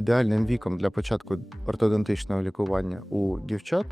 ідеальним віком для початку ортодонтичного лікування у дівчат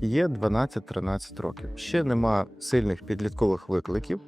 є 12-13 років. Ще нема сильних підліткових викликів,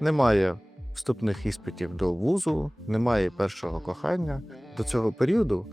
немає вступних іспитів до вузу, немає першого кохання. До цього періоду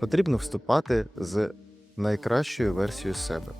потрібно вступати з найкращою версією себе.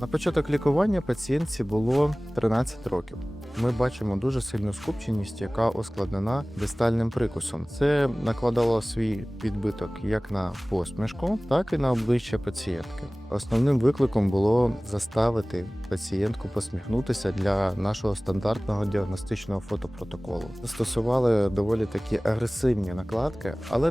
На початок лікування пацієнтці було 13 років. Ми бачимо дуже сильну скупченість, яка ускладнена дистальним прикусом. Це накладало свій відбиток як на посмішку, так і на обличчя пацієнтки. Основним викликом було заставити пацієнтку посміхнутися для нашого стандартного діагностичного фотопротоколу. Застосували доволі такі агресивні накладки, але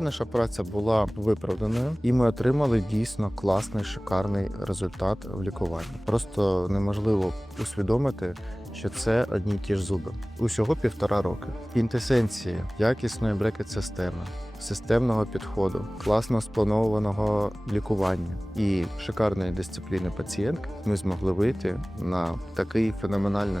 наша праця була виправданою, і ми отримали дійсно класний шикарний результат в лікуванні. Просто неможливо усвідомити, що це одні й ті ж зуби. Усього півтора роки. Квінтесенції якісної брекет-системи, системного підходу, класно спланованого лікування і шикарної дисципліни пацієнтки ми змогли вийти на такий феноменально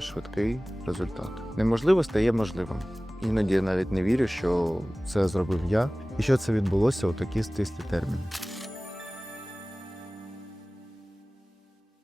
швидкий результат. Неможливо стає можливим. Іноді я навіть не вірю, що це зробив я, і що це відбулося у такі стислі терміни.